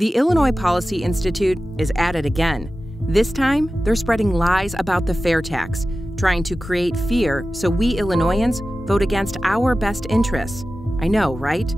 The Illinois Policy Institute is at it again. This time, they're spreading lies about the fair tax, trying to create fear so we Illinoisans vote against our best interests. I know, right?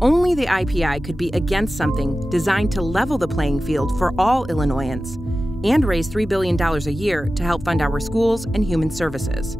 Only the IPI could be against something designed to level the playing field for all Illinoisans and raise $3 billion a year to help fund our schools and human services.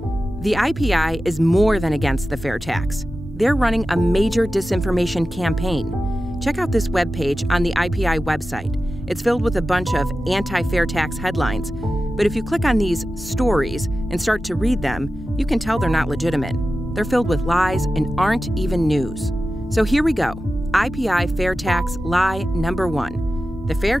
The IPI is more than against the fair tax. They're running a major disinformation campaign. Check out this webpage on the IPI website. It's filled with a bunch of anti fair tax headlines. But if you click on these stories and start to read them, you can tell they're not legitimate. They're filled with lies and aren't even news. So here we go IPI fair tax lie number one. The fair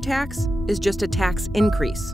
tax is just a tax increase.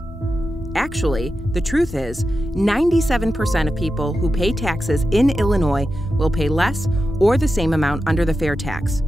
Actually, the truth is 97% of people who pay taxes in Illinois will pay less or the same amount under the fair tax.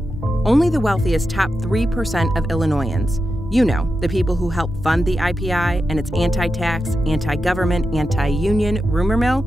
Only the wealthiest top 3% of Illinoisans, you know, the people who help fund the IPI and its anti tax, anti government, anti union rumor mill,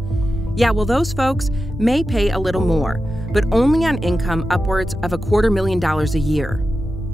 yeah, well, those folks may pay a little more, but only on income upwards of a quarter million dollars a year.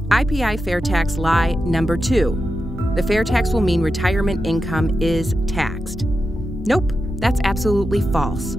IPI fair tax lie number two the fair tax will mean retirement income is taxed. Nope, that's absolutely false.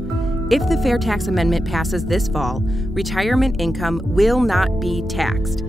If the Fair Tax Amendment passes this fall, retirement income will not be taxed.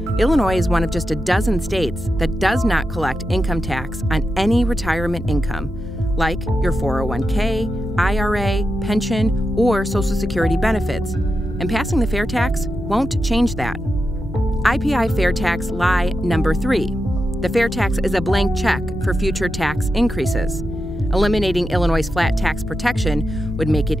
Illinois is one of just a dozen states that does not collect income tax on any retirement income, like your 401k, IRA, pension, or Social Security benefits. And passing the fair tax won't change that. IPI fair tax lie number three the fair tax is a blank check for future tax increases. Eliminating Illinois' flat tax protection would make it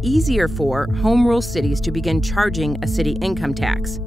easier for home rule cities to begin charging a city income tax.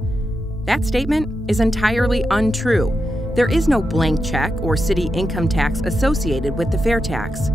That statement is entirely untrue. There is no blank check or city income tax associated with the fair tax.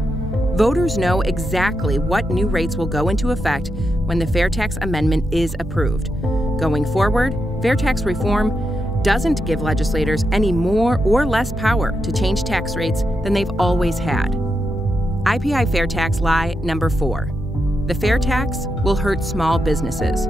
Voters know exactly what new rates will go into effect when the Fair Tax Amendment is approved. Going forward, fair tax reform doesn't give legislators any more or less power to change tax rates than they've always had. IPI fair tax lie number four the fair tax will hurt small businesses.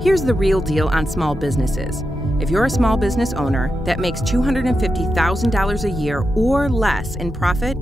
Here's the real deal on small businesses. If you're a small business owner that makes $250,000 a year or less in profit,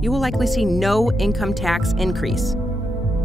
you will likely see no income tax increase.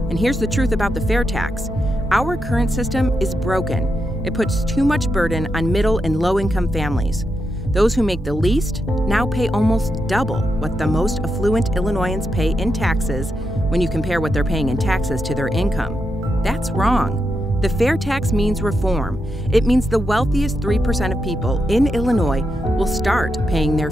And here's the truth about the fair tax our current system is broken it puts too much burden on middle and low income families. Those who make the least now pay almost double what the most affluent Illinoisans pay in taxes when you compare what they're paying in taxes to their income. That's wrong. The fair tax means reform. It means the wealthiest 3% of people in Illinois will start paying their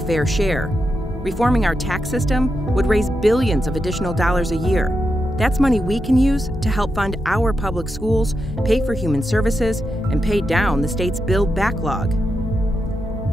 fair share. Reforming our tax system would raise billions of additional dollars a year that's money we can use to help fund our public schools, pay for human services, and pay down the state's bill backlog.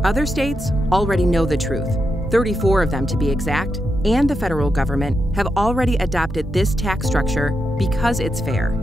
Other states already know the truth, 34 of them to be exact, and the federal government have already adopted this tax structure because it's fair.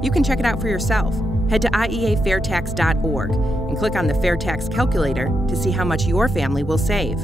You can check it out for yourself. Head to ieafairtax.org and click on the Fair Tax Calculator to see how much your family will save.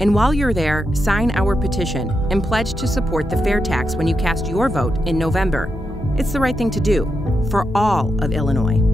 And while you're there, sign our petition and pledge to support the fair tax when you cast your vote in November. It's the right thing to do for all of Illinois.